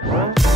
What,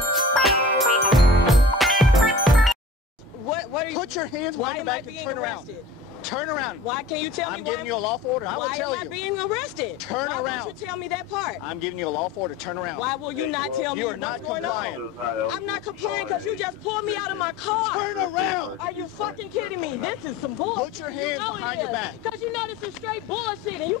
I'm why giving you a lawful order. I will tell you. why tell am I you. being arrested? Turn why around. Won't you tell me that part? I'm giving you a lawful order. Turn around. Why will you not tell me You are what's not going complying. on? I'm not complying because you just pulled me out of my car. Turn around. Are you fucking kidding me? This is some bullshit. Put your hands you know behind your back. Because you know this is straight bullshit and you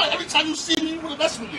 Every time you see me, you want to mess with me.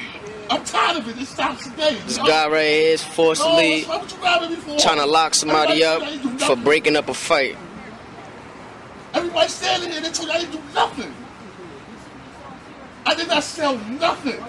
I'm tired of it. It stops today. This guy right here is forcibly No, what you grabbing me for? trying to lock somebody up Everybody do for breaking up a fight. Everybody standing here, they told you I didn't do nothing. I did not sell nothing.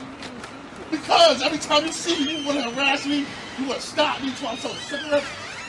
Because every time you see me, you want to harass me, you want to stop me, you want to sell cigarettes.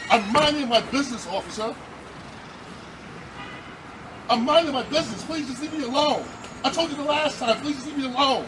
I'm minding my business, officer. I'm minding my business. Please just leave me alone. I told you the last time, please leave me alone.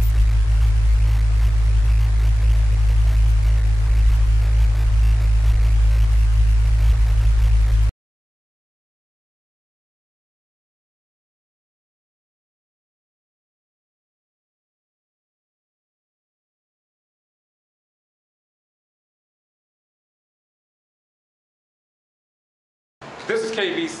Is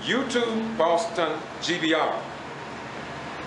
YouTube Boston GBR.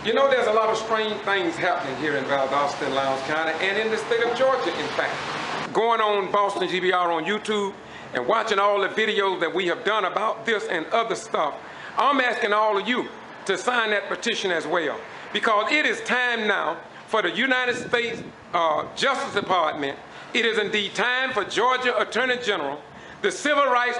You know, there's a lot of strange things happening here in Valdosta, Lowndes County, and in the state of Georgia, in fact. Going on Boston GBR on YouTube and watching all the videos that we have done about this and other stuff, I'm asking all of you to sign that petition as well. Because it is time now for the United States uh, Justice Department, it is indeed time for Georgia Attorney General, the civil rights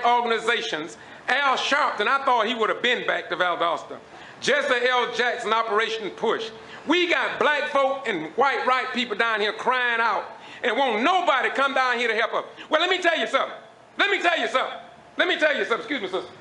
organizations, Al Sharpton, I thought he would have been back to Valdosta. Jesse L. Jackson, Operation Push. We got black folk and white right people down here crying out and won't nobody come down here to help us. Well, let me tell you something. Let me tell you something. Let me tell you something. Excuse me, sister.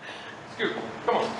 Excuse me. Come on.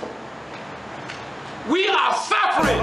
We are suffering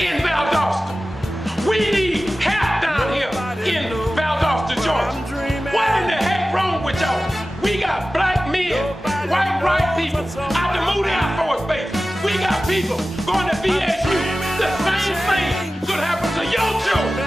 in Valdosta. We need help down here in Valdosta, Georgia. What in the heck wrong with y'all? We got black men, white right people out the Moody Air Force Base. We got people going to VSU. The same thing could happen to your children.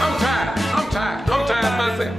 I'm tired. I'm tired. I'm tired myself.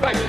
Thank you.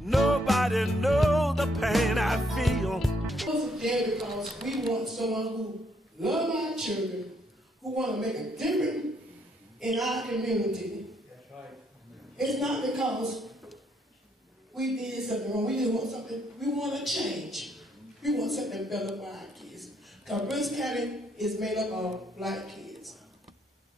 Nobody know the pain I feel. was there because we want someone who love our children, who want to make a difference in our community. It's not because we did something wrong. We just want something. We want to change. We want something better for our kids. Because Prince County is made up of black kids.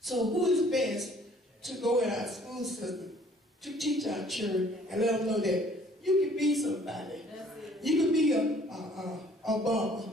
So who is best to go in our school system to teach our children and let them know that you can be somebody. You can be a, a, a, a barber.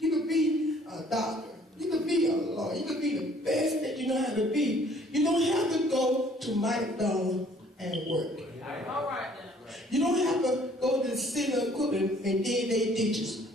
You can be a doctor. You can be a lawyer. You can be the best that you know how to be. You don't have to go to McDonald's and work. All right then. You don't have to go to the city of and dig their ditches.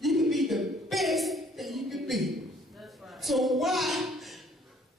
You can be the best that you can be. That's right. So why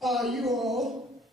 are you all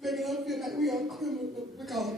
making us feel like we are criminals because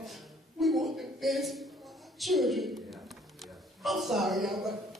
we want the best for our children? Yeah. Yeah. I'm sorry, y'all, but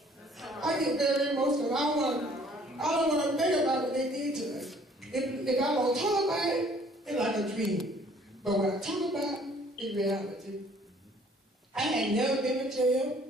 right. I get very emotional. I want I don't want to think about what they did to us. If, if I don't talk about it, it's like a dream. But what I talk about is reality. I had never been in jail.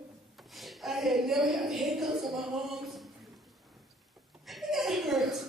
I had never had handcuffs on my arms. And that hurts.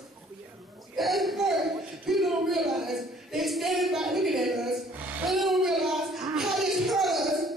That hurts. People don't realize. They standing by looking at us. But they don't realize how this hurt us.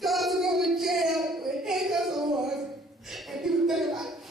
Dogs go to jail with handcuffs on us. And people think about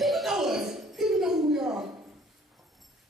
People know us. People know who we are.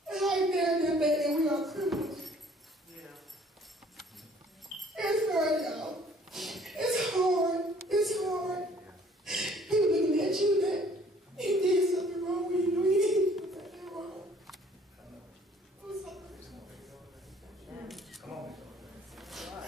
And how you dare them that that we are criminals. Yeah. It's hard, y'all. It's hard. It's hard. People looking at you that he did something wrong when you know he did something wrong. I'm sorry.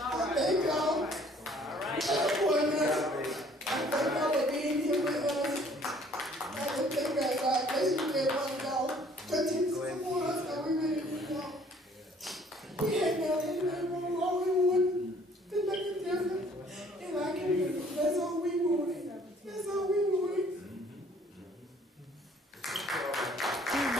I thank y'all. for supporting us. I thank y'all for being here with us. I just thank God, God bless you, every one of y'all. Continue to support us, God, we really need y'all. We had no anything wrong, all we want to make a difference in our community. That's all we wanted. That's all we wanted.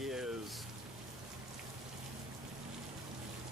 is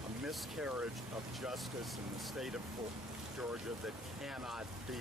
a miscarriage of justice in the state of Georgia that cannot be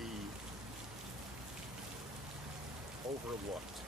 overlooked.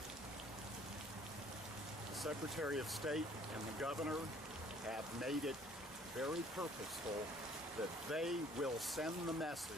The Secretary of State and the Governor have made it very purposeful that they will send the message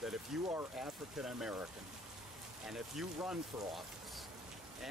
that if you are African American and if you run for office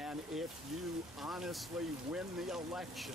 and if you honestly win the election,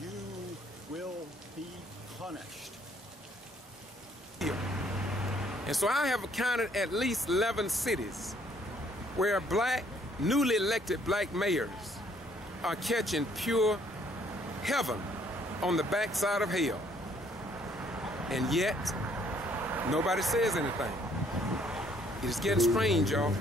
you will be punished. And so I have counted at least 11 cities where black, newly elected black mayors are catching pure heaven on the backside of hell. And yet, nobody says anything. It's getting strange, y'all.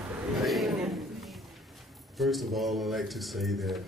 First of all, I'd like to say that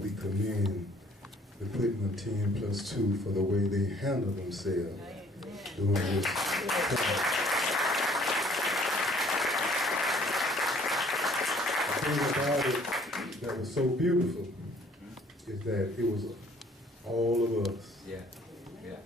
we commend the Quitman 10 plus 2 for the way they handle themselves during this thing about it that was so beautiful is that it was all of us. Yeah, yeah.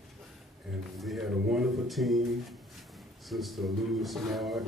And we had a wonderful team, Sister Lula Smart,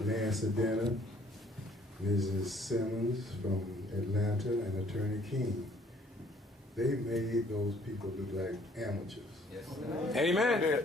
Nancy Denner, Mrs. Simmons from Atlanta, and Attorney King. They made those people look like amateurs. Yes, Amen. Okay.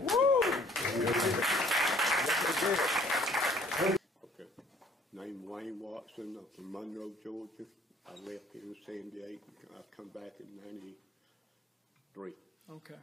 Named Wayne Watson, I'm from Monroe, Georgia. I left here in seventy-eight, I come back in ninety-three. Okay.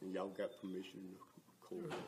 And y'all got permission to call.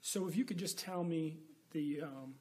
So if you could just tell me the, um,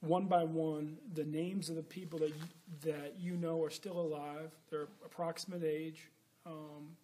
one by one, the names of the people that you, that you know are still alive, their approximate age, um,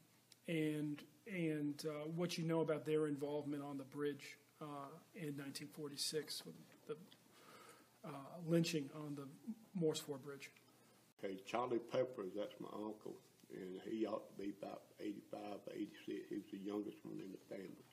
and, and, uh, what you know about their involvement on the bridge, uh, in nineteen forty-six with the, uh, lynching on the Moore's Ford Bridge. Okay, Charlie Peppers, that's my uncle, and he ought to be about eighty-five, eighty-six. He was the youngest one in the family.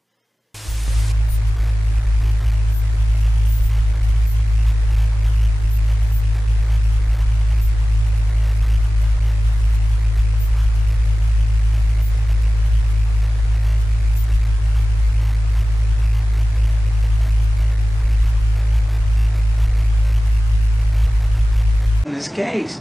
This case,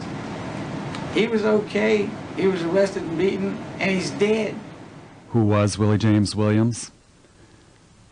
he was okay. He was arrested and beaten, and he's dead. Who was Willie James Williams?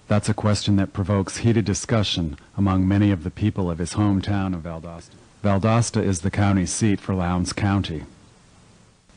That's a question that provokes heated discussion among many of the people of his hometown of Valdosta. Valdosta is the county seat for Lowndes County.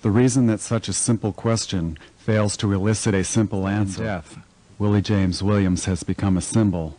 The reason that such a simple question fails to elicit a simple answer, death, Willie James Williams has become a symbol,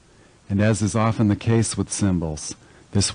and as is often the case with symbols, this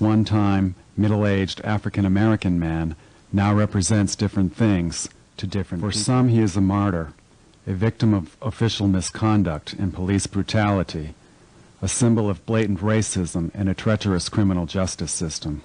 one-time middle-aged African-American man now represents different things to different For people. some, he is a martyr, a victim of official misconduct and police brutality, a symbol of blatant racism and a treacherous criminal justice system.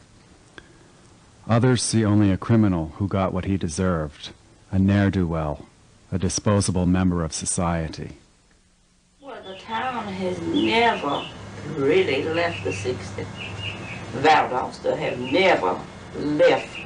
Others see only a criminal who got what he deserved, a ne'er-do-well, a disposable member of society. Well, the town has never really left the 60. Valdosta have never left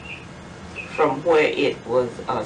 from where it was uh.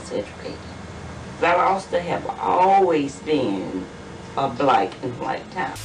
Valdosta have always been a black and white town.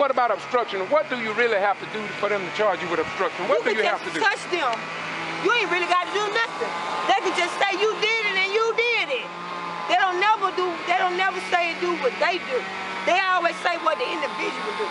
What, what about obstruction? What do you really have to do for them to charge you with obstruction? What do you have to do? touch them. You ain't really got to do nothing. They can just say you did it and you did it. They don't never do. They don't never say do what they do. They always say what the individual do.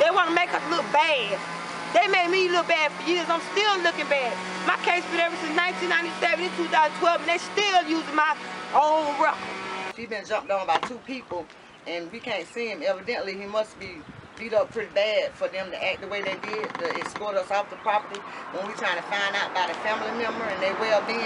They want to make us look bad. They made me look bad for years. I'm still looking bad. My case been ever since 1997 and 2012, and they still using my own record. He been jumped on by two people, and we can't see him. Evidently, he must be beat up pretty bad for them to act the way they did, to escort us off the property when we trying to find out about a family member and their well-being.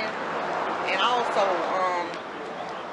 And also, um,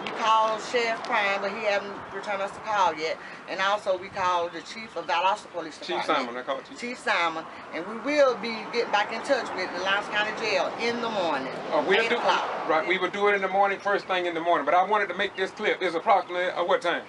we called Sheriff Prine, but he haven't returned us a call yet. And also, we called the chief of Valdosta Police Chief Simon, I call it Chief. Chief Simon, and we will be getting back in touch with the Lowndes County Jail in the morning, Uh, we'll 8 do, o'clock. right, we will do it in the morning, first thing in the morning. But I wanted to make this clip. It's approximately uh, what time?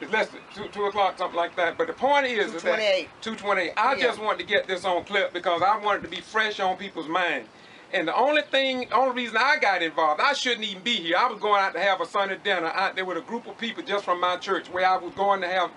It's less than two, two o'clock, something like that. But the point is, is that 2:28. 228. I Yeah. just wanted to get this on clip because I wanted to be fresh on people's mind. And the only thing, only reason I got involved, I shouldn't even be here. I was going out to have a Sunday dinner out there with a group of people just from my church where I was going to have,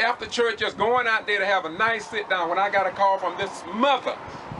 after church, just going out there to have a nice sit down when I got a call from this mother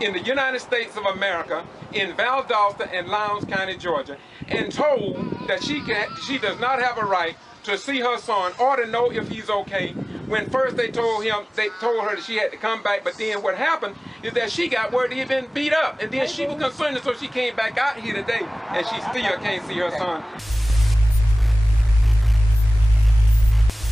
in the United States of America in Valdosta and Lowndes County, Georgia, and told that she can she does not have a right to see her son or to know if he's okay. When first they told him, they told her that she had to come back, but then what happened is that she got word he'd been beat up, and then she was concerned, so she came back out here today, and she still can't see her son.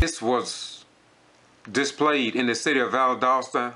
This was displayed in the city of Valdosta,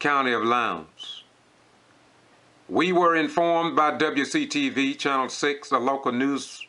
county of Lowndes. We were informed by WCTV Channel 6, a local news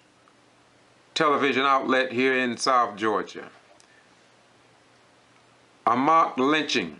television outlet here in South Georgia. A mock lynching.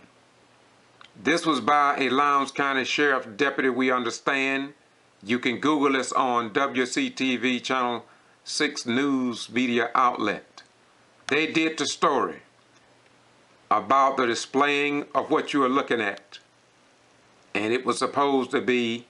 This was by a Lowndes County Sheriff Deputy, we understand. You can Google this on WCTV Channel 6 news media outlet. They did the story about the displaying of what you are looking at. And it was supposed to be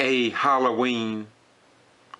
a Halloween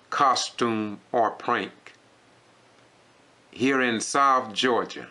costume or prank here in South Georgia,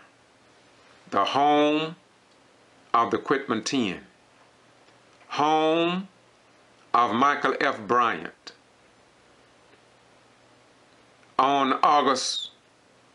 the home of the Quitman 10, home of Michael F. Bryant. On August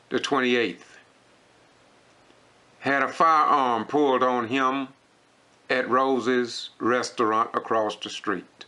the 28th, had a firearm pulled on him at Rose's restaurant across the street.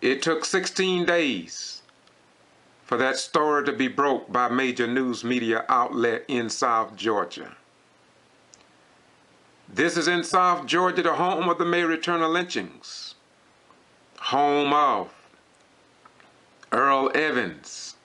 It took 16 days for that story to be broke by major news media outlet in South Georgia. This is in South Georgia, the home of the Mary Turner lynchings, home of Earl Evans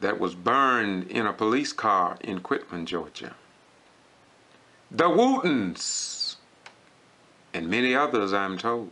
that was burned in a police car in Quitman, Georgia. The Wootens, and many others, I'm told.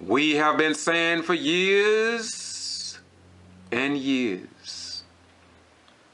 We have been saying for years and years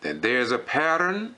that there's a pattern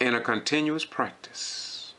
and a continuous practice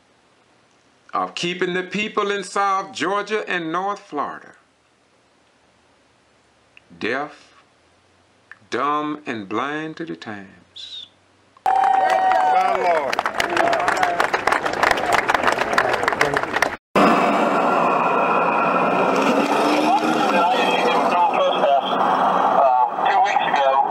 of keeping the people in South Georgia and North Florida deaf, dumb, and blind to the times. My Lord.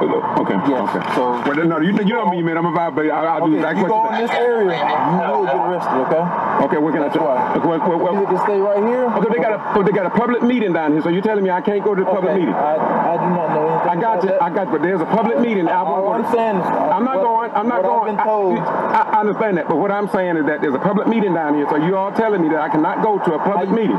He, okay, okay. So, well, no, you, you know me, man. I'm a vibe, but I, I'll do Okay, exactly you go in this area, you will get arrested, okay? Okay, what can I try? Okay, well, well, You to stay right here. okay, they got a oh, they got a public meeting down here, so you're telling me I can't go to the public meeting? I, I do not know anything I got you, that. I got you, but there's a public meeting. I, I'm saying I'm not going, I'm not going. I've been told. I, I understand that, but what I'm saying is that there's a public meeting down here, so you all telling me that I cannot go to a public meeting.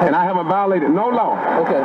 and I haven't violated no law. Okay.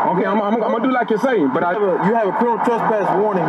Okay, I'm, I'm, I'm gonna do like you're saying, but I. You have a, you have a criminal trespass warning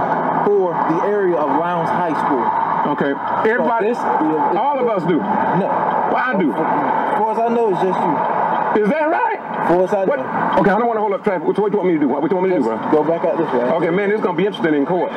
for the area of Lowndes High School. Okay. Everybody, all of us do. No. Well, I do. As far as I know, it's just you. Is that right? As as I know. Okay, I don't want to hold up traffic. What, what you want me to do? What do you want me to do, bro? Go back out this way. Okay, man, this is gonna be interesting in court.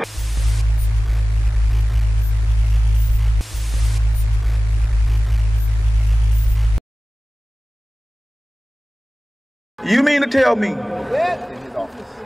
You mean to tell me,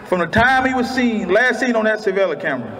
from the time he was seen, last seen on that surveillance camera,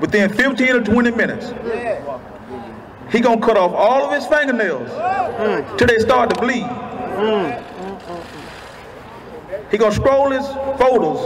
within 15 or 20 minutes, he gonna cut off all of his fingernails till they start to bleed. He gonna scroll his photos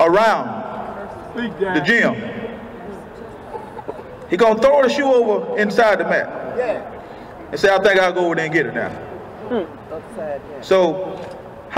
around the gym. He gonna throw the shoe over inside the mat and say, I think I'll go over there and get it now. So,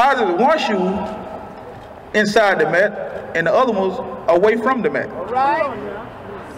how one shoe inside the mat and the other one's away from the mat?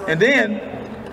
And then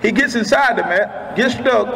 he gets inside the mat, gets stuck,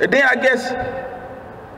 and then I guess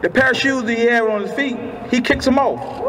the pair of shoes that he had on his feet, he kicks them off.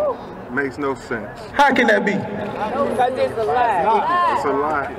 Makes no sense. How can that be? Because it's a lie. It's a lie.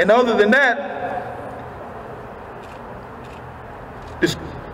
And other than that,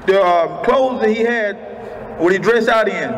the, uh, clothes that he had, what he dressed out in,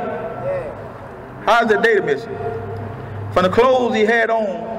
how's that data missing? From the clothes he had on,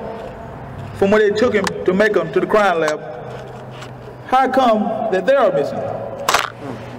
from where they took him to make him to the crime lab, how come that they are missing?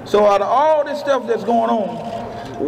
So out of all this stuff that's going on,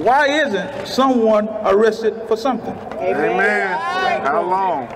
why isn't someone arrested for something? Amen. How long?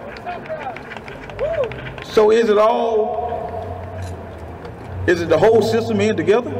So is it all, is it the whole system in together?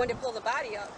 When they pulled the body up,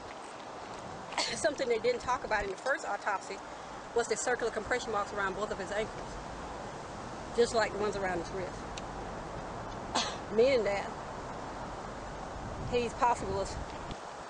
something they didn't talk about in the first autopsy was the circular compression marks around both of his ankles, just like the ones around his wrist. Meaning that he's possibly was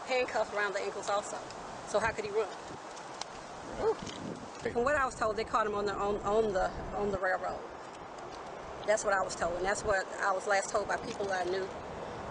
handcuffed around the ankles also. So how could he run? Ooh. From what I was told, they caught him on the on, on the on the railroad. That's what I was told, and that's what I was last told by people I knew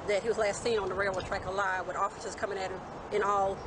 that he was last seen on the railroad track alive with officers coming at him in all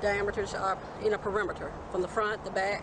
diameters uh, in a perimeter from the front, the back,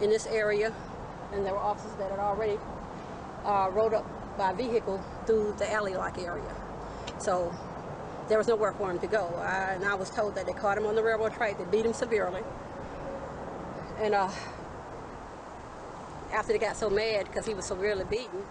in this area, and there were officers that had already uh, rode up by vehicle through the alley-like area. So there was nowhere for him to go. I, and I was told that they caught him on the railroad track, they beat him severely, and uh, after they got so mad because he was severely beaten,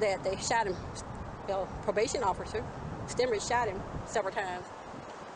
that they shot him, probation officer, Stemridge shot him several times.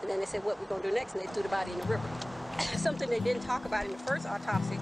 And then they said, what we going to do next? And they threw the body in the river. Something they didn't talk about in the first autopsy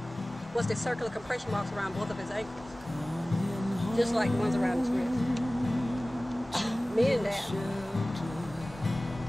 was the circular compression marks around both of his ankles. Just like the ones around his wrist. Meaning that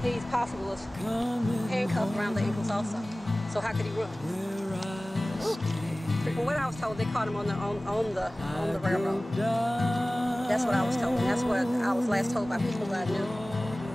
he's possible was handcuffed around the ankles also. So how could he run? From what I was told, they caught him on the on, on the on the railroad. That's what I was told, and that's what I was last told by people I knew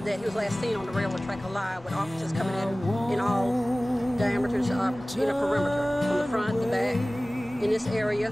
that he was last seen on the railroad track alive with officers coming at him in all diameters uh, in a perimeter from the front, the back, in this area,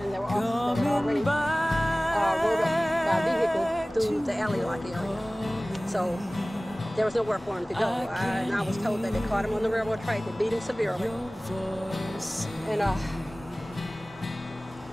and there were officers that had already uh, rode up by vehicle through the alley-like area. So there was nowhere for him to go. I, and I was told that they caught him on the railroad track, they beat him severely, and uh,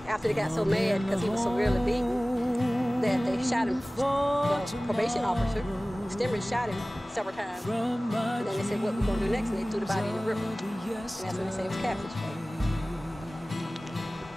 after they got so mad because he was severely beaten that they shot him, the probation officer, Stemridge shot him several times. And then they said, what we going to do next? And they threw the body in the river. And that's when they said it was catfish bait.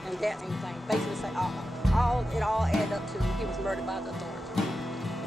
And that thing, basically say all, all, it all added up to he was murdered by the authorities.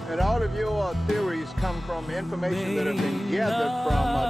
And all of your theories come from information that have been gathered from a,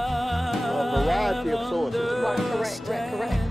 a variety of sources. Right, correct, correct, correct.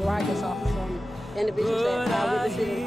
Variety of sources from individuals that eyewitnesses and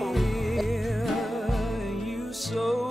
from you so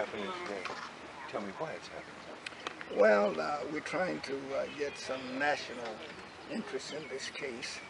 happening today. Tell me why it's happening. Well, uh, we're trying to uh, get some national interest in this case,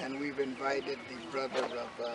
and we've invited the brother of uh,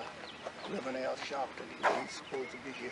Reverend Al Sharpton. He's supposed to be here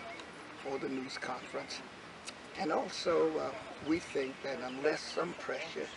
for the news conference. And also, uh, we think that unless some pressure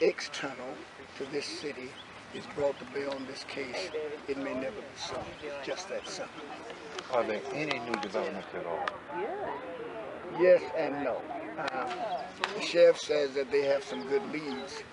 external to this city is brought to bear on this case, it may never be solved. Just that simple. Are there any new developments at all? Yes and no. Uh, the sheriff says that they have some good leads,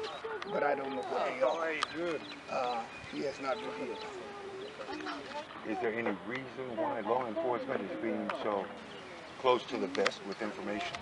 but I don't know what they are. Uh, he has not revealed. Is there any reason why law enforcement is being so close to the vest with information?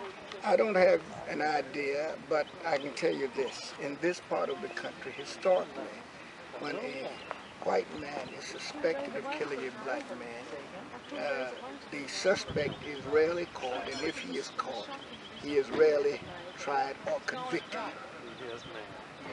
I don't have an idea, but I can tell you this. In this part of the country, historically, when a white man is suspected of killing a black man, uh, the suspect is rarely caught, and if he is caught, he is rarely tried or convicted.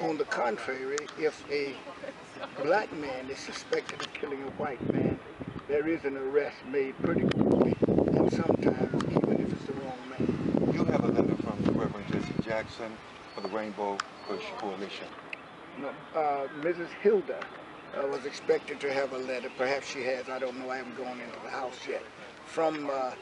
On the contrary, if a black man is suspected of killing a white man, there is an arrest made pretty quickly, and sometimes even if it's the wrong man. You have a letter from the Reverend Jesse Jackson for the Rainbow Push Coalition. No, uh, Mrs. Hilda uh, was expected to have a letter. Perhaps she has. I don't know. I haven't gone into the house yet. From uh, uh,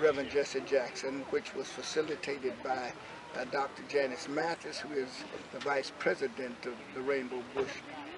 Reverend Jesse Jackson, which was facilitated by uh, Dr. Janice Mathis, who is the vice president of the Rainbow Push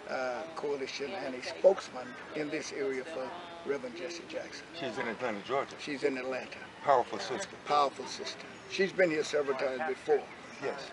uh, Coalition and a spokesman in this area for Reverend Jesse Jackson. She's in Atlanta, Georgia. She's in Atlanta. Powerful sister. Powerful sister. She's been here several times before. Yes.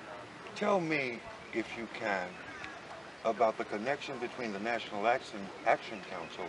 Tell me, if you can, about the connection between the National Action, Action Council,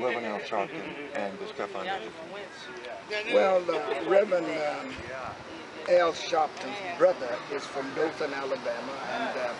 Reverend Al Sharpton, and the Stefan Edgerton. Well, uh, Reverend um, Al Sharpton's brother is from Dothan, Alabama, and uh,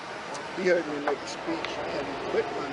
he heard me make a speech in Quitman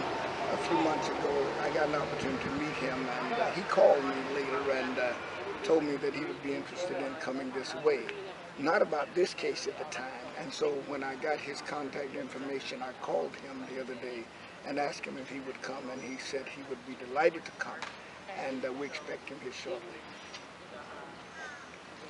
a few months ago. I got an opportunity to meet him, and uh, he called me later and uh, told me that he would be interested in coming this way. Not about this case at the time, and so when I got his contact information, I called him the other day and asked him if he would come, and he said he would be delighted to come, and uh, we expect him here shortly.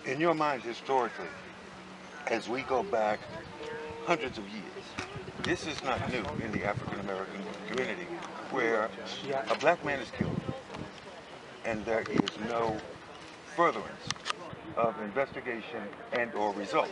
In your mind, historically, as we go back hundreds of years, this is not new in the African American community, where a black man is killed and there is no furtherance of investigation and or results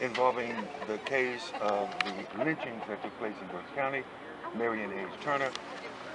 involving the case of the lynchings that took place in Brooks County, Marion Hayes Turner,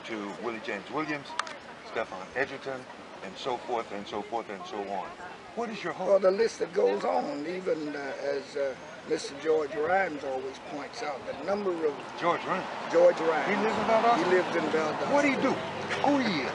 to Willie James Williams, Stefan Edgerton, and so forth and so forth and so on. What is your hope? Well, the list that goes on, even uh, as uh, Mr. George Rhymes always points out, the number of... George Rhymes? George Rhymes. He lives in Valdosta? He lives in Valdosta. What do you do? Oh, yeah.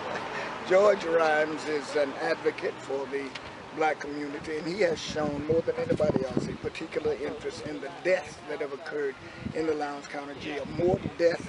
George Rhymes is an advocate for the black community, and he has shown more than anybody else a particular interest in the deaths that have occurred in the Lowndes County Jail. More deaths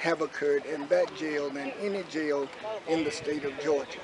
have occurred in that jail than any jail in the state of Georgia.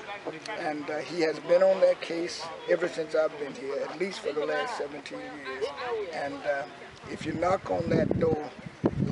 And uh, he has been on that case ever since I've been here, at least for the last 17 years. And uh, if you knock on that door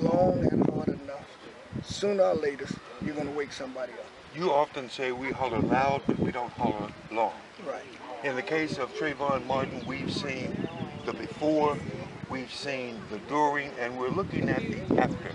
long and hard enough, sooner or later, you're going to wake somebody up. You often say we holler loud, but we don't holler long. Right. In the case of Trayvon Martin, we've seen the before, we've seen the during, and we're looking at the after.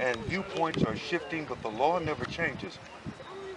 And viewpoints are shifting, but the law never changes.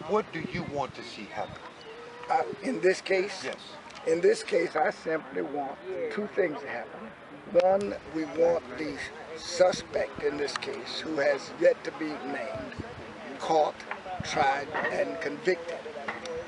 What do you want to see happen? Uh, in this case? Yes. In this case, I simply want two things to happen. One, we want the suspect in this case, who has yet to be named, caught, tried, and convicted.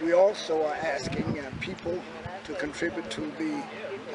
We also are asking uh, people to contribute to the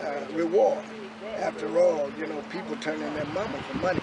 uh, reward. After all, you know, people turn in their mama for money.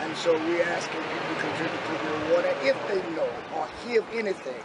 And so we're asking people to contribute to the reward. And if they know or hear anything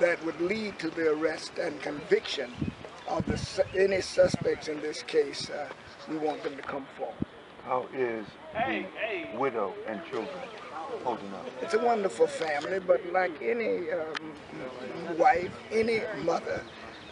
that would lead to the arrest and conviction of the, su- any suspects in this case, uh, we want them to come forward. How is the widow and children holding up? It's a wonderful family, but like any um, wife, any mother,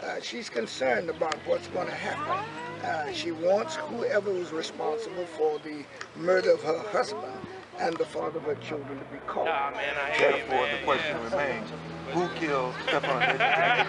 uh, she's concerned about what's going to happen. Uh, she wants whoever was responsible for the murder of her husband and the father of her children to be caught. Therefore, the question remains, who killed Stefan aka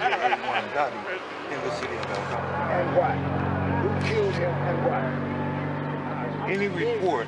in the city of Valdosta? And why? Who killed him and why? Any report,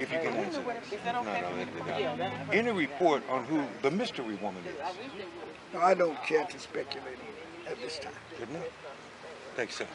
if you can answer this, if not, I'll edit. Any report on who the mystery woman is? No, I don't care to speculate at this time. Good enough. Thanks, sir.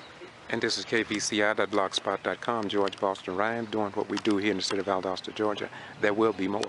And this is KBCI.blogspot.com, George Boston Rhymes, doing what we do here in the city of Valdosta, Georgia. There will be more.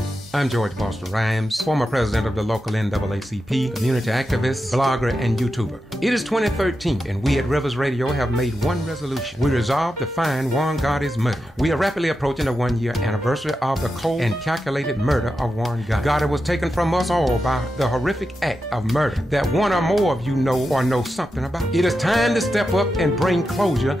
I'm George Boston Rhymes, former president of the local NAACP, community activist, blogger, and YouTuber. It is 2013, and we at Rivers Radio have made one resolution. We resolve to find Warren Gotti's murder. We are rapidly approaching the one year anniversary of the cold and calculated murder of Warren Gotti. Gotti was taken from us all by the horrific act of murder that one or more of you know or know something about. It is time to step up and bring closure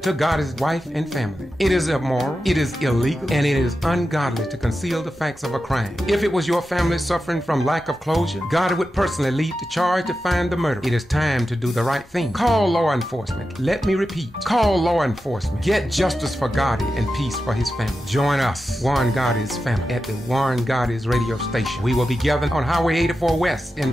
to Gotti's wife and family. It is immoral, it is illegal, and it is ungodly to conceal the facts of a crime. If it was your family suffering from lack of closure, God would personally lead the charge to find the murderer. It is time to do the right thing. Call law enforcement. Let me repeat. Call law enforcement. Get justice for Gotti and peace for his family. Join us, Warren Gotti's family, at the Warren Gotti's radio station. We will be gathered on Highway 84 West in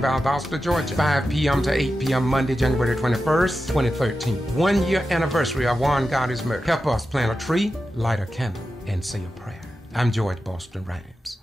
Valdosta, Georgia, 5 p.m. to 8 p.m. Monday, January 21st, 2013. One year anniversary of Warren Gotti's murder. Help us plant a tree, light a candle, and say a prayer. I'm George Boston Rhymes.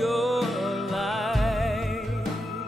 Your light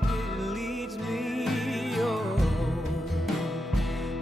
it leads me on.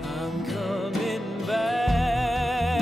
I'm coming back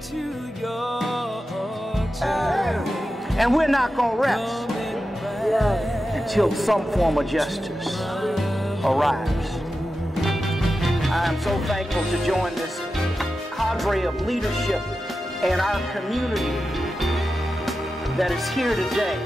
to your town. And we're not going to rest until some form of justice arrives. I am so thankful to join this cadre of leadership in our community that is here today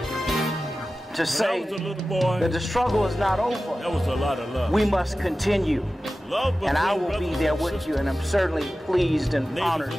to say that the struggle is not over. That was a lot of love. We must continue. Love And I will be there and with you, and I'm certainly pleased and honored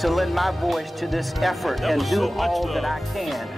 to lend my voice to this effort That and do so much all that. I can.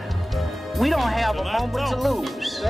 We don't have a moment to lose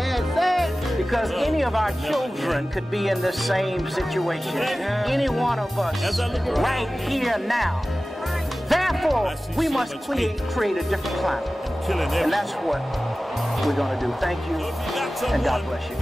because any of our children could be in the same situation. Any one of us right here now. Therefore, we must create, create a different climate. And that's what we're going to do. Thank you, and God bless you.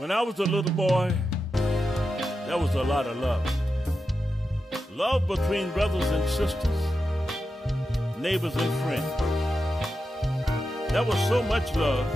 When I was a little boy, there was a lot of love. Love between brothers and sisters, neighbors and friends. There was so much love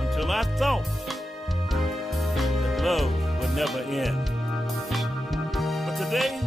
until I thought love would never end. But today,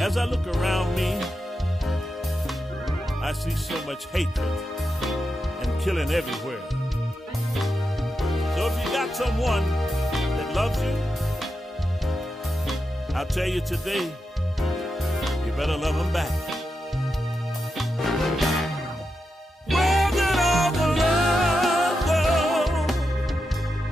as I look around me, I see so much hatred and killing everywhere. So if you got someone that loves you, I'll tell you today, you better love them back.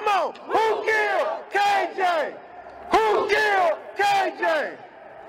Come on. Who killed KJ? Who killed KJ?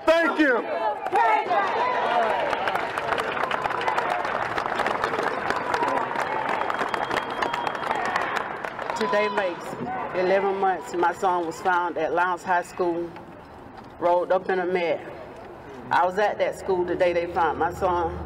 Thank you. Today makes 11 months my son was found at Lowndes High School, rolled up in a mat. I was at that school the day they found my son.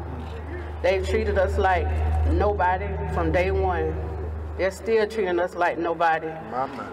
They treated us like nobody from day one. They're still treating us like nobody.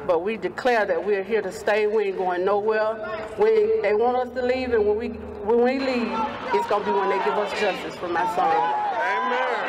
But we declare that we're here to stay. We ain't going nowhere. We, they want us to leave, and when we when we leave, it's gonna be when they give us justice for my son. Amen.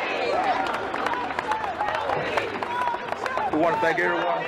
We want to thank everyone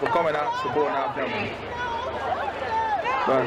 for coming out, supporting our family. But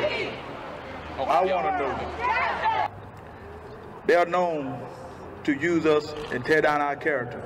I want to know, they are known to use us and tear down our character.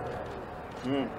Mm.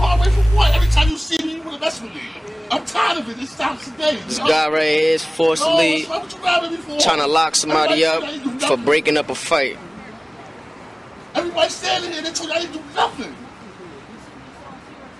Away from what? Every time you see me, you want to mess with me. I'm tired of it. It stops today. This guy right here is forcibly No, what you grabbing me trying to lock somebody up Everybody say I didn't do for breaking up a fight. Everybody standing here, they told you I didn't do nothing.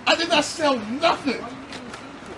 I did not sell nothing.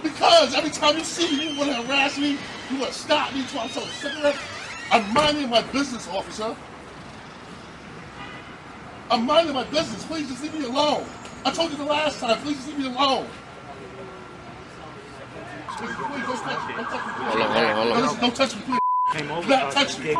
Because every time you see me, you want to harass me, you want to stop me, trying to sell a cigarette. I'm minding my business, officer. I'm minding my business. Please just leave me alone. I told you the last time, please leave me alone. Please, please, don't touch me. Don't touch me. Hold on, hold on, hold on. No, listen, Don't touch me, please. Came over, Not uh, touch me. gave-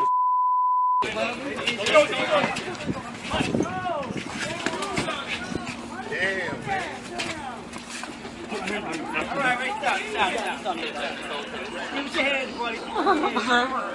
Damn, man.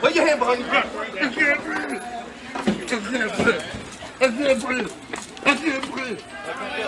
Where your hand behind I can't breathe. I can't breathe. I can't breathe.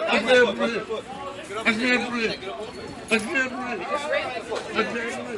I can't breathe.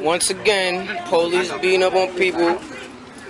Once again, police beating up on people.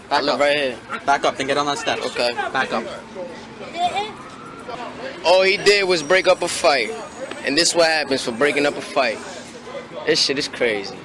Back up. right here. Back up and get on that step. Okay. Back up. All he did was break up a fight. And this what happens for breaking up a fight. This shit is crazy.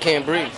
Can't breathe.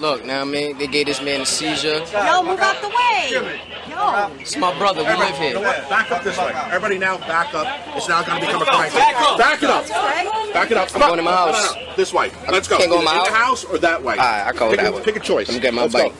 Look, now I mean, they gave this man a seizure. Yo, move out the way. Yo. It's my brother. We live You know here. what? Back up this way. Everybody now back up. It's now going to become a Back crisis. Back up. Back it up. Back it up. Come I'm on. going to my No, no, house. no. This way. Let's go. Can't go in my house? the house or that way. All right, I call pick that a, way. Pick a choice. Let me get my Let's bike. Go.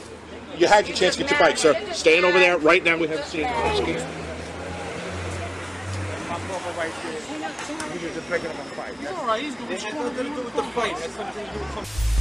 You had your chance to get your bike, sir. Stand over there. Right now we over right there. He just breaking up fight. He's alright, he's good. To do with the fight. Something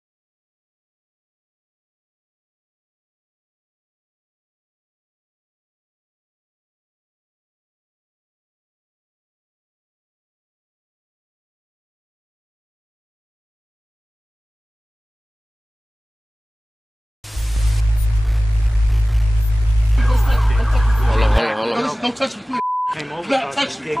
Don't touch me, please. Came over. Not uh, touch me. Damn,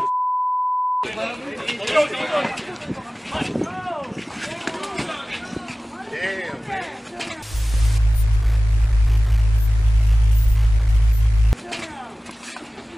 man.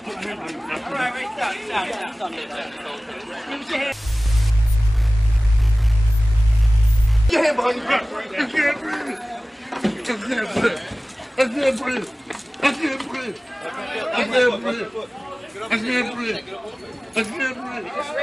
All right, right, stop, stop, stop. Give your hand. Your hand behind your back. It's good, please. It's good, please. It's good, please can't breathe. I can't breathe. I can't breathe. I can't breathe. I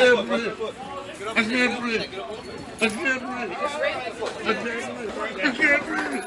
can't breathe. I can't breathe. I can't breathe. I can't breathe. I can't breathe.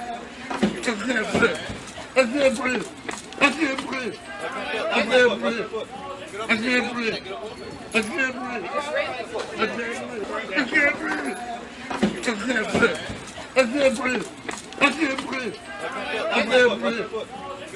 I can't breathe. I can't breathe. I can't breathe. I can't breathe. I can't breathe. I can't breathe. I can't breathe. I can't breathe. I can't breathe. I can't breathe. I can't breathe.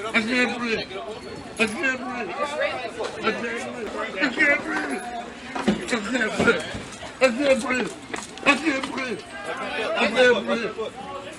I can't breathe. I can't breathe. I can't breathe. I can't breathe. I can't breathe. I can't breathe. I can't breathe.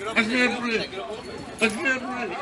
I can't breathe. I can't breathe.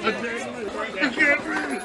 I can't breathe. I can't breathe.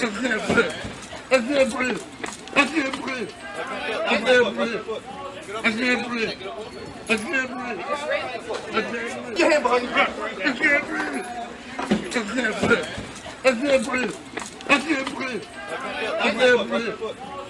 I can't breathe. I can't breathe. I can't breathe. I can't breathe. I can't breathe. I can't breathe. I can't breathe. I can't breathe. I can't breathe. I can't breathe. I can't breathe. I can't breathe. I can't breathe.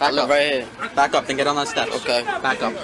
I live right here. Back up, then get on that step. Okay. Back up.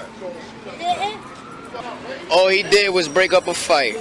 All he did was break up a fight.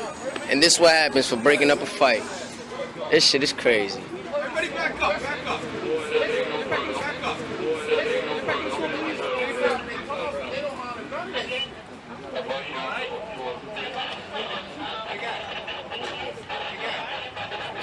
And this what happens for breaking up a fight. This shit is crazy.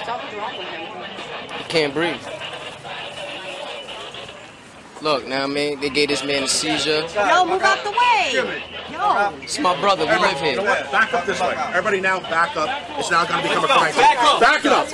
Something's wrong with him. He can't breathe. Look, now I mean, they gave this man a seizure. Yo, move out the way. Yo. It's my brother. We live You know here. what? Back up this way. Everybody now back up. It's now going to become a crime. Back up. Back it up.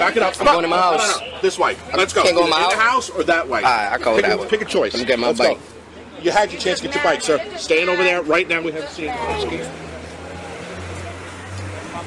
Back it up. I'm going to my No, no, house. no. This way. Let's go. Can't go in my Either the house? house or that way. All right, I go pick that a, way. Pick a choice. Let me get my Let's bike. Go. You had your chance to get your bike, sir. Staying over there right now. We have seen. My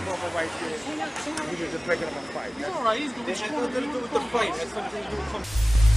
brother right there. He just breaking up a fight. He's all right. He's good. This has nothing to do with the fight. That's something to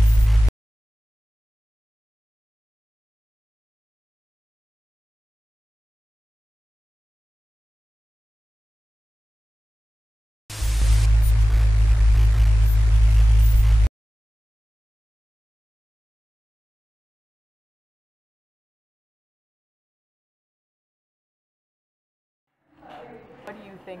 think,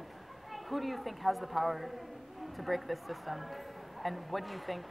who do you think has the power to break this system? And what do you think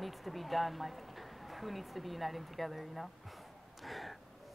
needs to be done? Like, who needs to be uniting together, you know?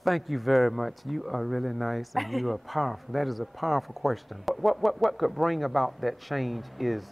Thank you very much. You are really nice and you are powerful. That is a powerful question. What, what, what could bring about that change is,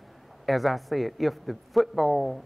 as I said, if the football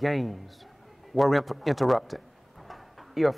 games were interrupted, if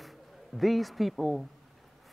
these people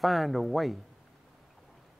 find a way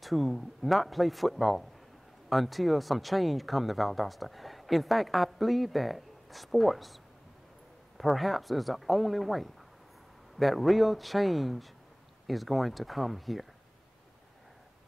to not play football until some change come to Valdosta. In fact, I believe that sports perhaps is the only way that real change is going to come here.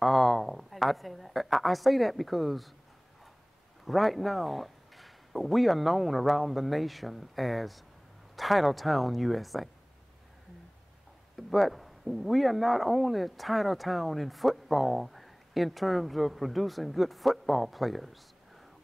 Uh, you say that? I, I say that because right now we are known around the nation as Titletown, USA. But we are not only a title town in football in terms of producing good football players.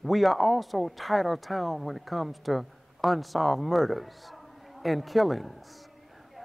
We are also title town when it comes to unsolved murders and killings,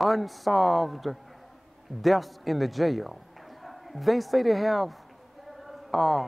unsolved deaths in the jail. They say they have uh,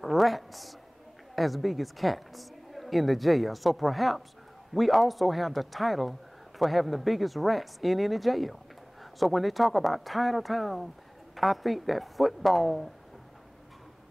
rats as big as cats in the jail. So perhaps we also have the title for having the biggest rats in any jail. So when they talk about Titletown, I think that football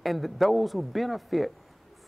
and th- those who benefit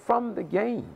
from the game,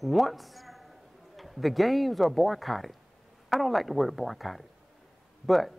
once the games are boycotted, I don't like the word boycotted, but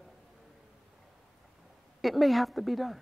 it may have to be done.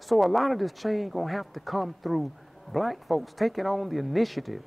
So a lot of this change gonna have to come through black folks taking on the initiative,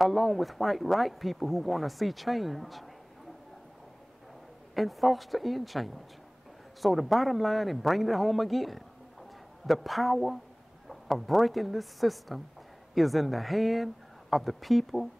along with white right people who want to see change and foster in change. So the bottom line, and bringing it home again, the power of breaking this system is in the hand of the people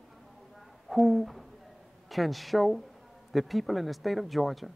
who can show the people in the state of Georgia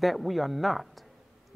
that we are not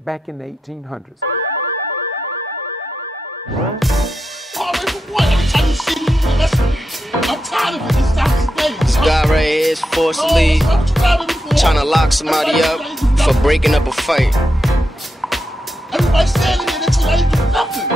back in the 1800s. This guy right here is forcibly trying to lock somebody up for breaking up a fight. Everybody standing here, they told I didn't do nothing.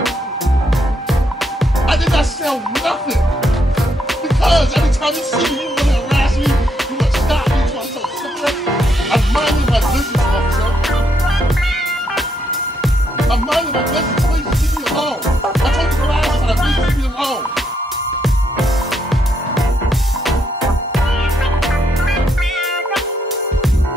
I did not sell nothing. Because every time you see me, you want to harass me, you want to stop me, you want to cigarette. I'm minding my business, officer. I'm minding my business. Please leave me alone. I told you the last time, please leave me alone.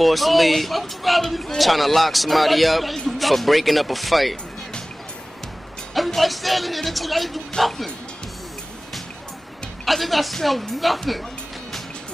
Is forcibly trying to lock somebody up for breaking up a fight. Everybody standing here, they told you I didn't do nothing. I did not sell nothing.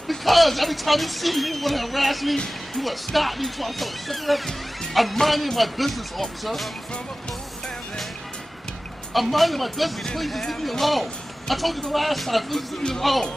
Because every time you see me, you want to harass me, you want to stop me, you want to sell cigarettes. I'm minding my business, officer. I'm minding my business. Please just leave me alone. I told you the last time, please leave me alone.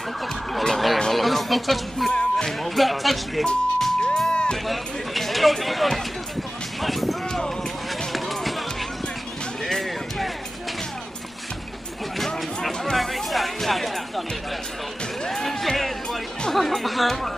Hold on, hold on, hold on. Don't touch me. Don't touch me.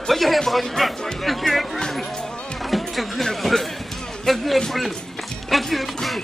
Put your hand behind your back. That's good for you. That's good for you. That's good for you.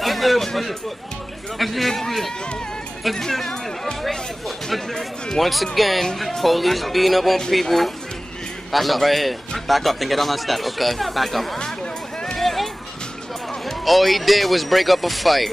That's good for you. That's good for you breathe. I can't breathe. Once again, police beating up on people. Back up. right here. Back up and get on that step. Okay. Back up. All he did was break up a fight.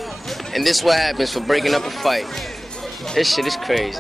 And this what happens for breaking up a fight. This shit is crazy.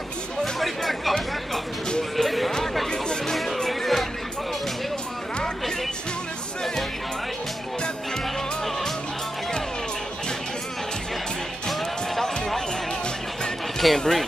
Can't breathe.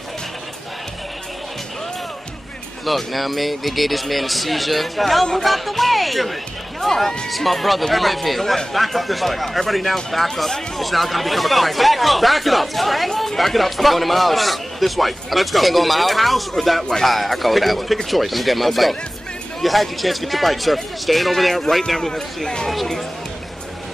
Look, now I mean, they gave this man a seizure. Yo, move out the way. Yo. It's my brother. We live You know here. Back up this way. Everybody now back up. It's now going to become a crime. Back up. Back it up. Back it up. I'm going to my No, no, house. no. This way. Let's go. Can't go in my Either house? house or that way. All right, I call pick that a, way. Pick a choice. I'm getting my Let's bike. Go. You had your chance to get your bike, sir. Staying over there right now. We have to see.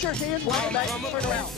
Put your hands behind back. Turn around.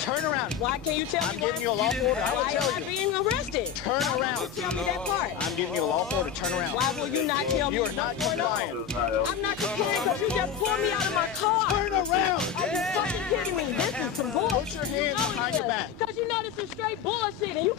Turn around. Why can't you tell me I'm giving you a lawful order. I will why tell am I being arrested? Turn around. Tell me that part. I'm giving you a lawful order. To turn around. Why will you not tell me You are not going on? compliant. I'm not complying because you just pulled me out of my car. Turn around. Are you fucking kidding me? This is some bullshit. Put your hands behind your back. Because you know this is straight bullshit and you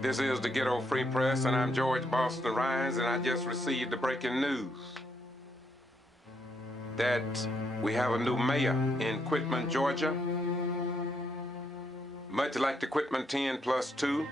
This is the Ghetto Free Press, and I'm George Boston Rhymes, and I just received the breaking news that we have a new mayor in Quitman, Georgia. Much like the Quitman 10 plus 2,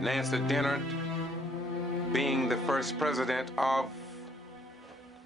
Nancy Dennard being the first president of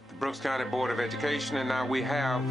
the Brooks County Board of Education, and now we have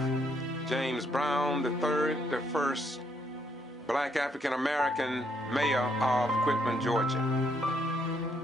James Brown III, the first black African American mayor of Quitman, Georgia.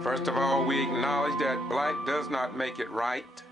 First of all, we acknowledge that black does not make it right,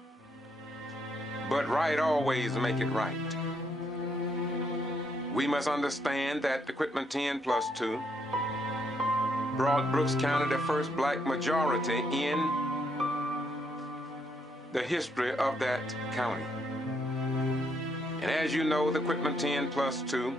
but right always make it right. We must understand that the Quitman 10 plus 2 brought Brooks County the first black majority in the history of that county. And as you know, the Quitman 10 plus 2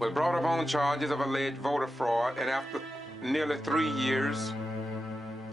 was brought up on charges of alleged voter fraud, and after nearly three years,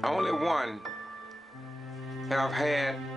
only one have had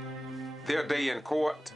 their day in court,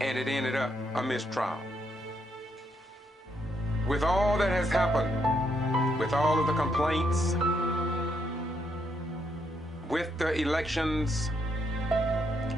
and it ended up a mistrial. With all that has happened, with all of the complaints, with the elections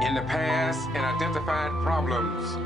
in the past and identified problems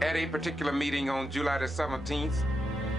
at a particular meeting on July the 17th,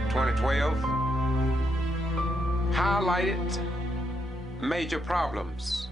2012, highlighted major problems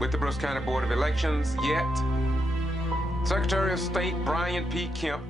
with the Brooks County Board of Elections, yet Secretary of State Brian P. Kemp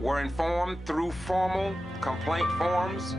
were informed through formal complaint forms,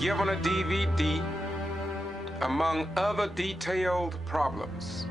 given a DVD, among other detailed problems.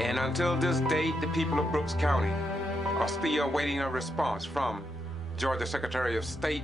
And until this date, the people of Brooks County are still awaiting a response from Georgia Secretary of State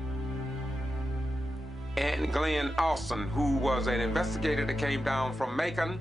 and Glenn Austin, who was an investigator that came down from Macon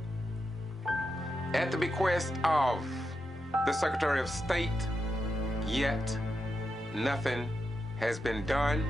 at the bequest of the Secretary of State, yet nothing has been done.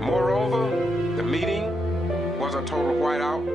Moreover, the meeting was a total whiteout,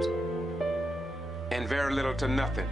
and very little to nothing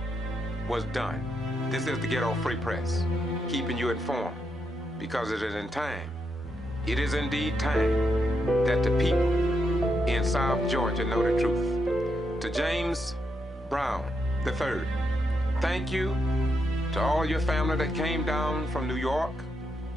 was done. This is the Ghetto Free Press, keeping you informed, because it is in time. It is indeed time that the people in South Georgia know the truth. To James Brown III, thank you to all your family that came down from New York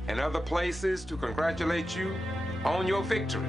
and other places to congratulate you on your victory.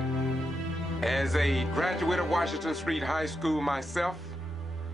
As a graduate of Washington Street High School myself,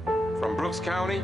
from Brooks County,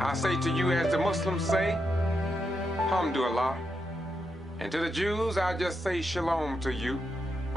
I say to you as the Muslims say, Alhamdulillah. And to the Jews, I just say shalom to you.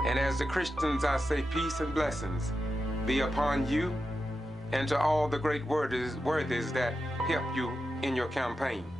And as the Christians, I say peace and blessings be upon you and to all the great worthies, that help you in your campaign.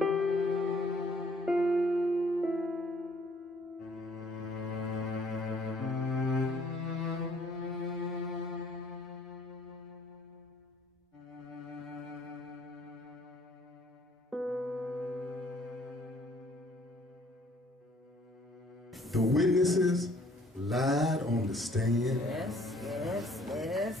The witnesses lied on the stand. Yes, yes, yes.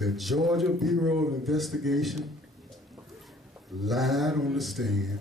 The Georgia Bureau of Investigation lied on the stand.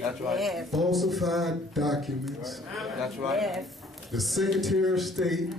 That's right. Yes. Falsified documents. That's right. Yes. The Secretary of State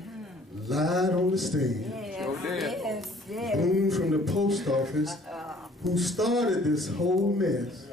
lied on the stand. Yes, yes, yes. Boone from the post office, uh-uh. who started this whole mess,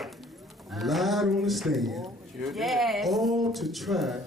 lied on the stand. Yes. All to try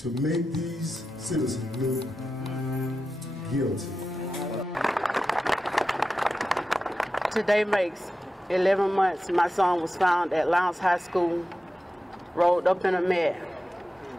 to make these citizens look guilty. Today makes 11 months my son was found at Lowndes High School, rolled up in a mat.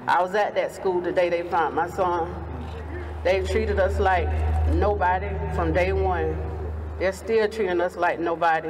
I was at that school the day they found my son. They treated us like nobody from day one. They're still treating us like nobody.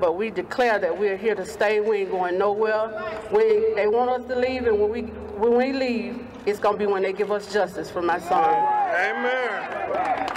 But we declare that we're here to stay. We ain't going nowhere. We, they want us to leave, and when we when we leave, it's gonna be when they give us justice for my son. Amen.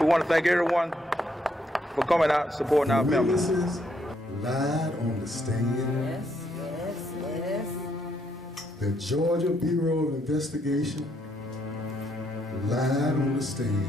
We want to thank everyone for coming out and supporting our members. Witnesses lied on the stand. Yes, yes, yes. The Georgia Bureau of Investigation lied on the stand.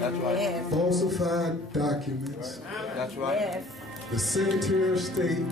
That's right. Yes. Falsified documents. That's right. Yes. The Secretary of State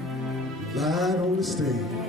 lied on the stand.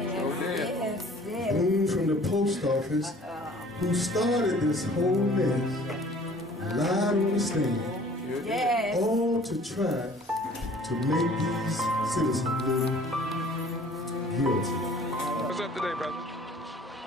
Post who started this whole mess, lied on the stand. Yes. All to try to make these citizens look guilty. What's up today, brother?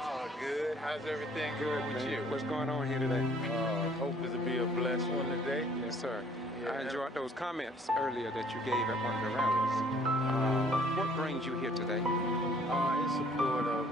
Oh, good. How's everything Good, with man. you? What's going on here today? Uh, hope is to be a blessed one today. Yes, sir. Yeah. I enjoyed those comments earlier that you gave at one of the rallies. Uh, what brings you here today? Uh, in support of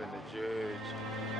having the judge,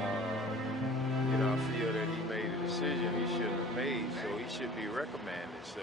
uh, you know, I feel that he made a decision he shouldn't have made, so he should be recommended. So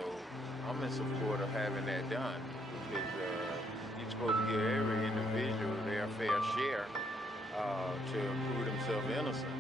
I'm in support of having that done because uh, you're supposed to give every individual their fair share uh, to prove themselves innocent.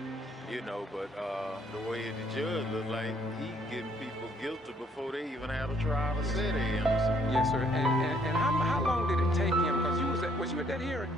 You know, but uh, the way the judge looked like he getting people guilty before they even had a trial to say they innocent. Yes, sir. And, and, and how, how long did it take him? Because you was at, was you at that hearing?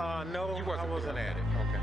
Uh, no, You wasn't I wasn't at it. Okay.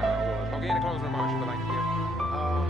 Uh, Okay, any closing remarks you would like to give? Uh,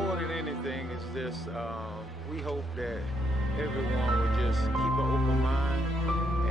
more than anything, it's just uh, we hope that everyone will just keep an open mind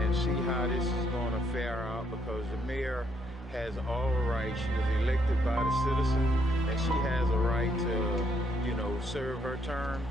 and see how this is going to fare out because the mayor has all rights. She was elected by the citizen and she has a right to, you know, serve her term.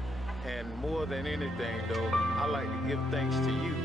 And more than anything, though, I like to give thanks to you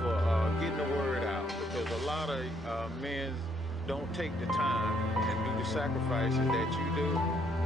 for uh, getting the word out because a lot of uh, men don't take the time and do the sacrifices that you do.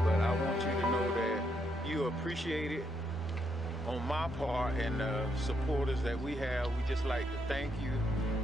But I want you to know that you appreciate it on my part and the supporters that we have. We just like to thank you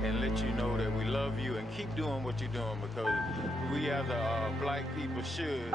and let you know that we love you and keep doing what you're doing because we as a uh, black people should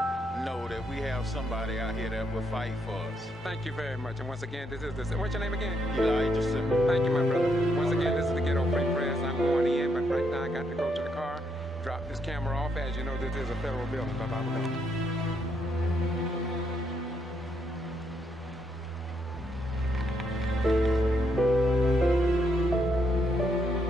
know that we have somebody out here that will fight for us. Thank you very much. And once again, this is the. What's your name again? Simmons. Thank you, my brother. Once again, this is the Ghetto Free Press. I'm going in, but right now I got to go to the car, drop this camera off. As you know, this is a federal building. Bye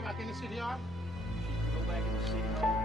go back in the city yard? Go back in the city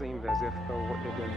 seems as if though what they've been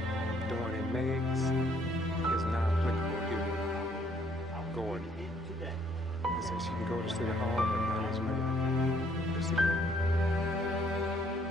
doing in Meigs is now applicable here in Gordon. It's said she can go to City Hall, but made this evening.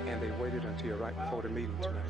And they waited until right before the meeting tonight.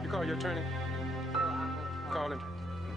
You call your attorney? Call him.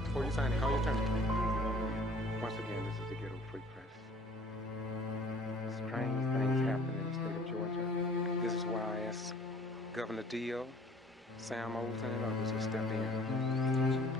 Before you sign it, call your attorney. Press. Strange things happen in the state of Georgia. This is why I asked Governor Deal, Sam Olens, and others to step in.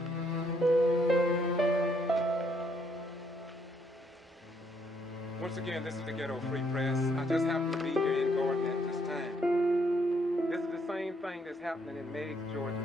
Once again, this is the Ghetto Free Press. I just happen to be here in Gordon at this time. This is the same thing that's happening in Meigs, Georgia.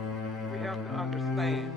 We have to understand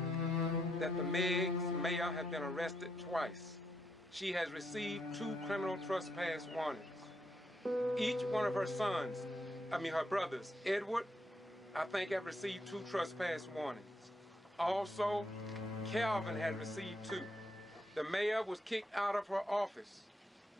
that the Meigs mayor has been arrested twice. She has received two criminal trespass warnings. Each one of her sons, I mean her brothers, Edward, I think have received two trespass warnings. Also, Calvin had received two. The mayor was kicked out of her office.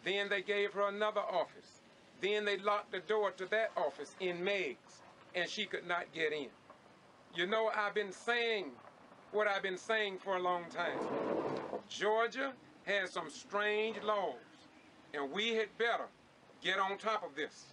Then they gave her another office. Then they locked the door to that office in Meigs, and she could not get in. You know, I've been saying what I've been saying for a long time. Georgia has some strange laws, and we had better get on top of this.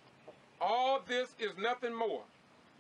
All this is nothing more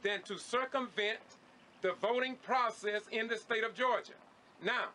than to circumvent the voting process in the state of Georgia. Now,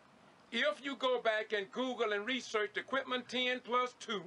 if you go back and Google and research Quitman 10 plus 2,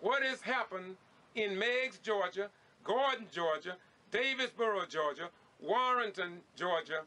what has happened in Meigs, Georgia, Gordon, Georgia, Davisboro, Georgia, Warrenton, Georgia,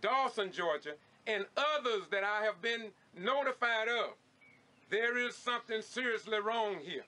Dawson, Georgia, and others that I have been notified of, there is something seriously wrong here.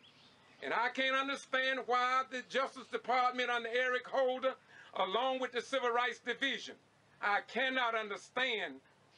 And I can't understand why the Justice Department under Eric Holder, along with the Civil Rights Division, I cannot understand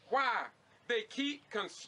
why they keep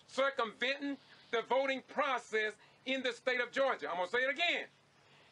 circumventing the voting process in the state of Georgia. I'm going to say it again.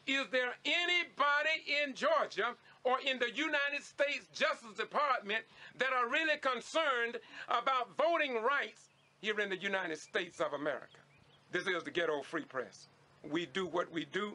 Is there anybody in Georgia or in the United States Justice Department that are really concerned about voting rights here in the United States of America? This is the Ghetto Free Press. We do what we do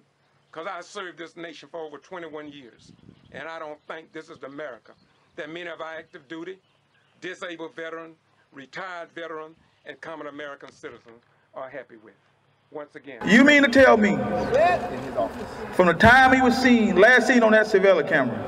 because I served this nation for over 21 years. And I don't think this is the America that many of our active duty, disabled veteran, retired veteran, and common American citizens are happy with. Once again. You mean to tell me, from the time he was seen, last seen on that surveillance camera,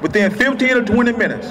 within 15 or 20 minutes,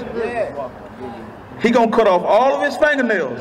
he gonna cut off all of his fingernails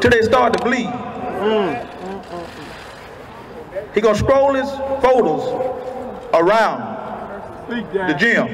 till they start to bleed. He gonna scroll his photos around the gym.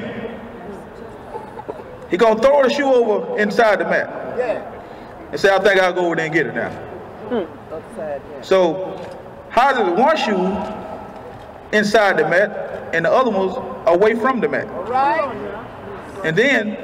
He gonna throw the shoe over inside the mat and say, I think I'll go over there and get it now. So, how does one shoe inside the mat and the other one's away from the mat? And then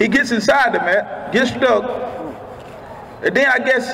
he gets inside the mat, gets stuck, and then I guess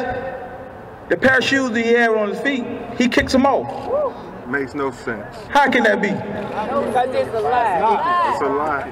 the pair of shoes that he had on his feet, he kicks them off. Makes no sense. How can that be? Because it's a lie. It's a lie.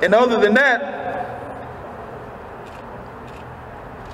And other than that,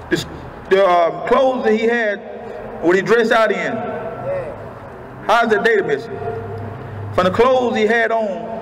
the, the uh, clothes that he had, what he dressed out in, how's the data missing? From the clothes he had on,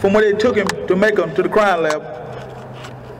from where they took him to make him to the crime lab,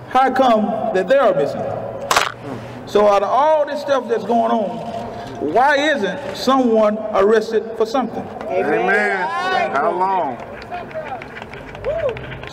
how come that they are missing? So out of all this stuff that's going on, why isn't someone arrested for something? Amen. How long?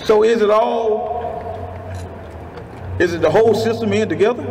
So is it all, is it the whole system in together?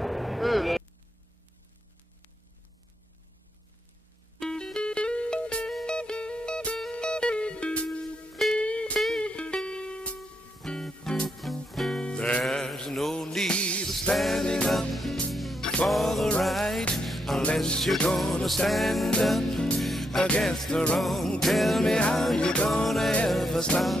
Stand up against the wrong. Tell me how you're gonna ever stop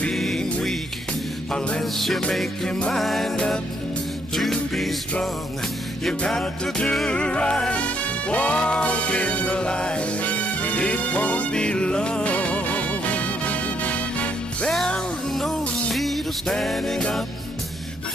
being weak unless you make your mind up to be strong. You've got to do right, walk in the light. It won't be long. There's no need of standing up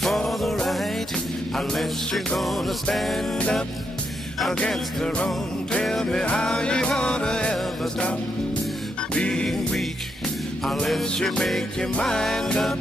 for the right unless you're gonna stand up against the wrong. Tell me how you gonna ever stop being weak unless you make your mind up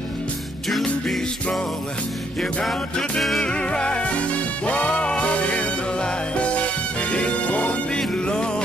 to be strong. You got to do right, walk in the light. It won't be long.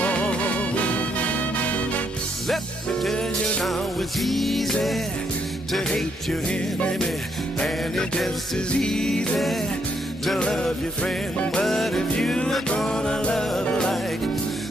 Let me tell you now, it's easy to hate your enemy, and it just is easy to love your friend. But if you're gonna love like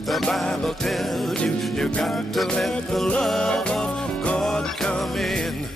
the Bible tells you, you got to let the love of God come in.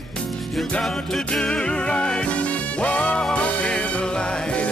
You got to do right, walk in the light.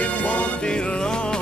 It won't be long.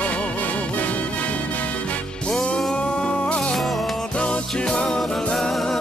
Oh, don't you wanna love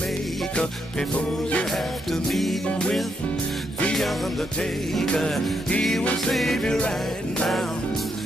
maker before you have to meet with the undertaker. He will save you right now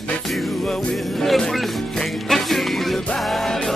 if you are willing. Can't you see the Bible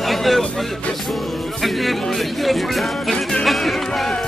is fulfilled? You got to do right.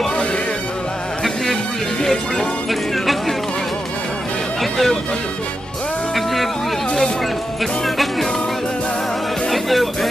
Walk in light. It won't be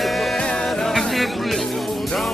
long.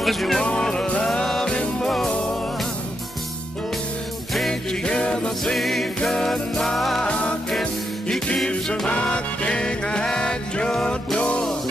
Don't you wanna love him more? Can't you hear the knocking? He keeps a knocking at your door.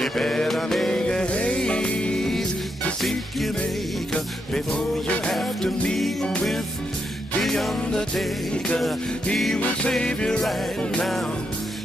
You better make a haste to seek your maker before you have to meet with the undertaker. He will save you right now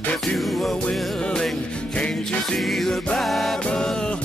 if you are willing. Can't you see the Bible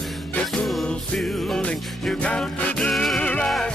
fulfilling? You got to do right,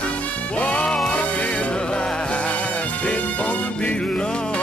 walk in the light. It won't be long.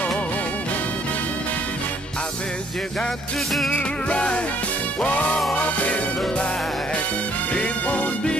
I said you got to do right, walk in the light. It won't be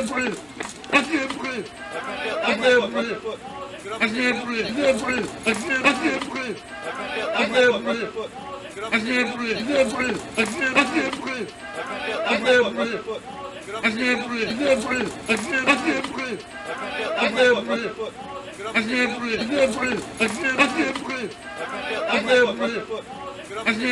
breathe. I can't breathe. I can't breathe. I can't breathe. I can't breathe. I can't breathe.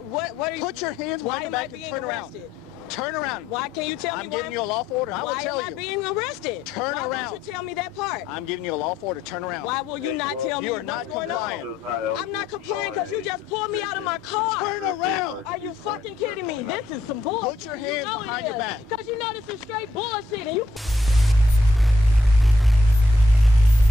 What, what are you? Put your hands behind your back and turn around. Arrested? Turn around. Why can't you tell me I'm me why giving you a lawful order. I will why am I being arrested? Turn why around. Won't you tell me that part? I'm giving you a lawful order. Turn around. Why will you not tell me You are what's not going on? I'm not complying because you just pulled me out of my car. Turn around. Are you fucking kidding me? This is some bullshit. Put your hands you know behind your back. Because you know this is straight bullshit and you